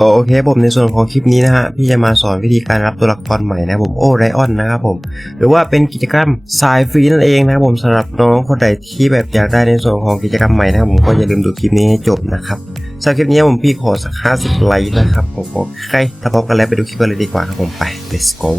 โอเคผมในส่วนของคลิปนี้นะฮะพี่จะมาสอนวิธีการรับตัวละครใหม่นะบผมโอไรออนนะครับผม หรือว่าเป็นกิจกรรมสายฟรีนั่นเองนะครับผมสำหรับน้องคนใดที่แบบอยากได้ในส่วนของกิจกรรมใหม่นะครับผมก็อย่าลืมดูคลิปนี้ให้จบนะครับสำหรับคลิปนี้ผมพี่ขอสัก 50 ไลค์นะครับผมโอเคถ้าพร้อมกันแล้วไปดูคลิปกันเลยดีกว่าครับผมไป let's go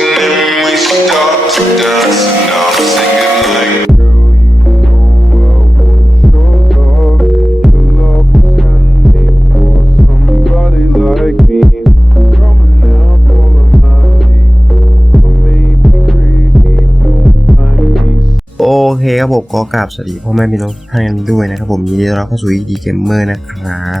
เคครับผมก็กราบสวัสดีพ่อแม่พี่น้องท่านด้วยนะครับผมยินดีต้อนรับเข้าสู่ดีเกมเมอร์นะครับ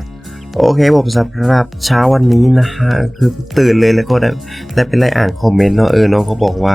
โอเคผมสำหรับเช้าวันนี้นะฮะคือตื่นเลยแล้วก็ได้ได้ไปไล่อ่านคอมเมนต์เนาะเออน้องเขาบอกว่า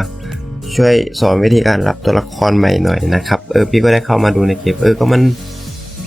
ช่วยสอนวิธีการรับตัวละครใหม่หน่อยนะครับเออพี่ก็ได้เข้ามาดูในเกมเออก็มัน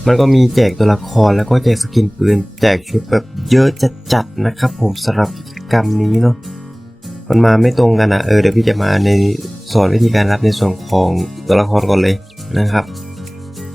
มันก็มีแจกตัวละครแล้วก็แจกสกินปืน แจกชุดแบบเยอะจัดๆนะครับผมสำหรับกิจกรรมนี้เนาะมันมาไม่ตรงกันอะเออเดี๋ยวพี่จะมาใน สอนวิธีการรับในส่วนของตัวละครก่อนเลยนะครับ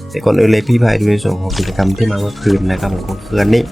แต่ก่อนอื่นเลยพี่พายดูในส่วนของกิจกรรมที่มาเมื่อคืนนะครับผมก็คืออันนี้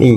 นี่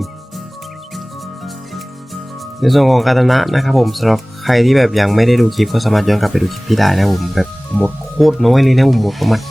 ในส่วนของคาตานะนะครับผมสำหรับใครที่แบบยังไม่ได้ดูคลิปก็สามารถย้อนกลับไปดูคลิปพี่ได้นะผมแบบหมดโคตรน้อยเลยนะผมหมดประมาณ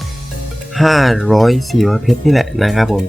500 400เพชรนี่แหละนะครับผม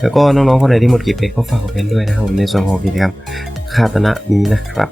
แล้วก็น้องๆคนไหนที่หมดกี่เพชรก็ฝากคอมเมนต์ด้วยนะครับผมในส่วนของกิจกรรมคาตานะนี้นะครับ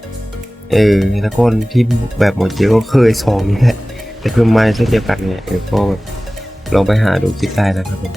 เออแล้วก็ที่แบบหมดเยอะก็เคยซองนี่แหละแต่เพิ่มมาเส้นเดียวกันเนี่ยเออก็แบบลองไปหาดูคลิปได้นะครับผม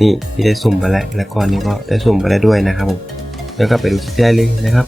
นี่พี่ได้สุ่มไปแล้วแล้วก็อันนี้ก็ได้สุ่มไปแล้วด้วยนะครับผมแล้วก็ไปดูคลิปได้เลยนะครับ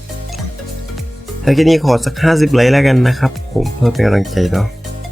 ถ้าคลิปนี้ขอสัก 50 ไลค์แล้วกันนะครับ ผมเพื่อเป็นกำลังใจเนาะ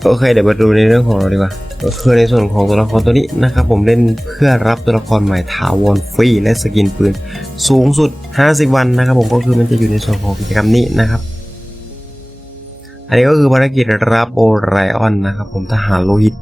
โอเคเดี๋ยวมาดูในเรื่องของเราดีกว่าก็คือในส่วนของตัวละครตัวนี้นะครับผมเล่นเพื่อรับตัวละครใหม่ถาวรฟรีและสกินปืน สูงสุด 50 วันนะครับผมก็คือมันจะอยู่ในส่วนของกิจกรรมนี้นะครับ นนี้ก็คือภารกิจรับโอไรออนนะครับ ผมทหารโลหิต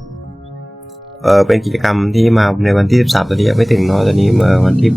เออเป็นกิจกรรมที่มาในวันที่ 13 ตอนนี้ยังไม่ถึงเนาะตอนนี้เมื่อวันที่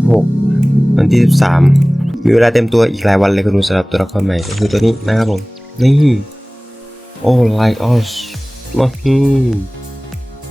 6 วันที่ 13 มีเวลาเต็มตัวอีกหลายวันเลยคุณดูสำหรับตัวละครใหม่ก็คือตัวนี้นะครับผม นี่โอไลออสมาฮี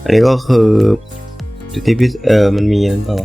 อันนี้ก็คือจุดที่พิเศษเออมันมีนั่นเปล่า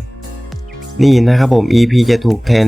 นี่นะครับผม EP จะถูกแทน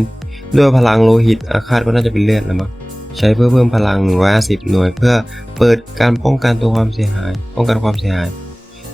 ด้วยพลังโลหิตอาคาตก็น่าจะเป็นเลือดนะมั้ง ใช้เพื่อเพิ่มพลัง 150 หน่วย เพื่อเปิดการป้องกันตัวความเสียหาย ป้องกันความเสียหาย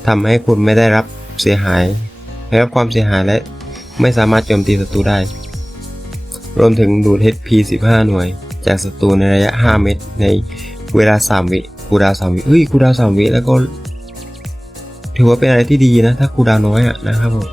ทำให้คุณไม่ได้รับเสียหายไม่รับความเสียหายและไม่สามารถโจมตีศัตรูได้ รวมถึงดูด HP 15 หน่วย จากศัตรูในระยะ 5 เมตร ในเวลา 3 วิคูดาว3วิเฮ้ยคูดาว3วิแล้วก็ ถือว่าเป็นอะไรที่ดีนะ ถ้าคูดาวน์น้อยอะนะครับผม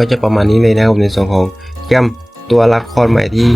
ก็จะประมาณนี้เลยนะครับในส่วนของแกมตัวละครใหม่ที่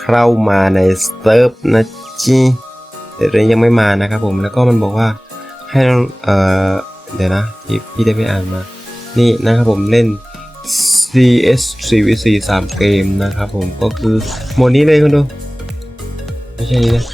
เข้ามาในสเติร์ฟนะจีแต่ตอนยังไม่มานะครับผมแล้วก็มันบอกว่าให้เราเอ่อเดี๋ยวนะพี่พี่ได้ไปอ่านมา นี่นะครับผมเล่น CS 4 v 4 3เกมนะครับผมก็คือโหมดนี้เลยคุณดู ไม่ใช่นี่นะ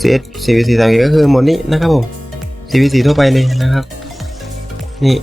CS 4 v 4 3เกมก็คือโหมดนี้นะครับผม 4 v 4 ทั่วไปเลยนะครับ นี่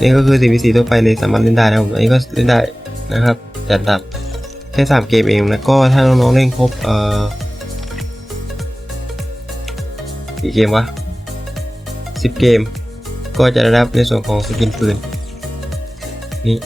นี่ก็คือ 4v4 ทั่วไปเลยสามารถเล่นได้นะผมอันนี้ก็เล่นได้นะครับจัดดับแค่3เกมเองแล้วก็ถ้าน้องๆเล่นครบเอ่อกี่เกมวะ10 เกม ก็จะได้รับในส่วนของสกินปืนนี่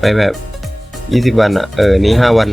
ไปแบบ 20 วันอะเออนี่ 5 วัน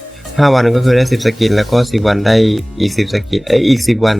5 วันก็คือได้ 10 สกิน แล้วก็ 10 วันได้อีก 10 สกิน เอ้ยอีก 10 วัน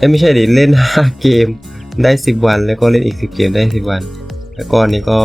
เอ้ไม่ใช่ดิเล่น 5 เกมได้ 10 วัน แล้วก็เล่นอีก 10 เกมได้ 10 วัน แล้วก็อันนี้ก็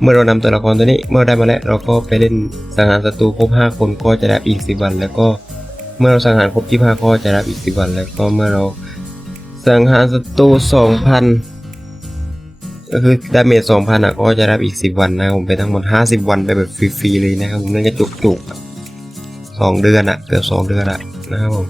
เมื่อเรานำตัวละครตัวนี้เมื่อได้มาแล้วเราก็ไปเล่นสังหารศัตรูครบ 5 คนก็จะได้อีก 10 วัน แล้วก็เมื่อเราสังหารครบ25ก็จะได้อีก 10 วัน แล้วก็เมื่อเราสังหารศัตรู2,000ก็คือดาเมจ2,000อะก็จะได้อีก 10 วันนะผมเป็นทั้งหมด 50 วันไปแบบฟรีๆเลยนะครับผมนั่นก็จุกๆอะสองเดือนอะเกือบสองเดือนอะนะครับผม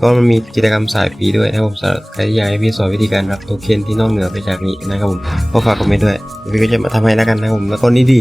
ก็มันมีกิจกรรมสายฟรีด้วยนะครับผมสำหรับใครที่อยากให้พี่สอนวิธีการรับโทเค็นที่นอกเหนือไปจากนี้นะครับผมก็ฝากคอมเมนต์ด้วยพี่ก็จะมาทำให้แล้วกันนะครับผมแล้วก็นี่ดี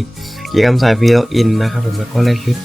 กิจกรรมสายฟรีล็อกอินนะครับผมแล้วก็แลกชุด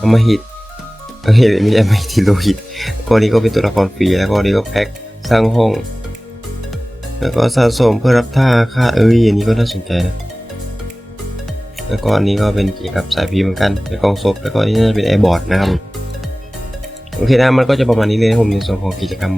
อมหิตเฮ้ยไม่ใช่อมหิตโลหิตก็นี้ก็เป็นตัวละครฟรีแล้วก็นี้ก็แพ็คสร้างห้อง แล้วก็สะสมเพื่อรับท่าค่าเอ้ยอันนี้ก็น่าสนใจนะแล้วก็อันนี้ก็เป็นเกี่ยวกับสายพีเหมือนกันเป็นกองศพแล้วก็นี่น่าจะเป็นแอร์บอร์ดนะครับ โอเคนะมันก็จะประมาณนี้เลยนะผมในส่วนของกิจกรรม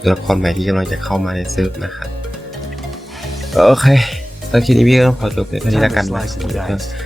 ตัวละครใหม่ที่กำลังจะเข้ามาในเซิร์ฟนะครับโอเคตอนคลิปนี้พี่ก็ต้องขอจบเพียงเท่านี้แล้วกันนะ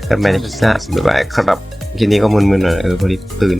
กันใหม่ในคลิปหน้าบ๊ายบายครับคลิปนี้ก็มึนๆหน่อยเออพอดีตื่น